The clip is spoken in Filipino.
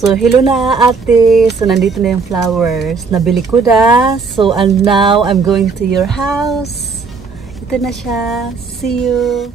So, hello na ate. So, nandito na yung flowers. Nabili ko na. So, and now, I'm going to your house. Ito na siya. See you.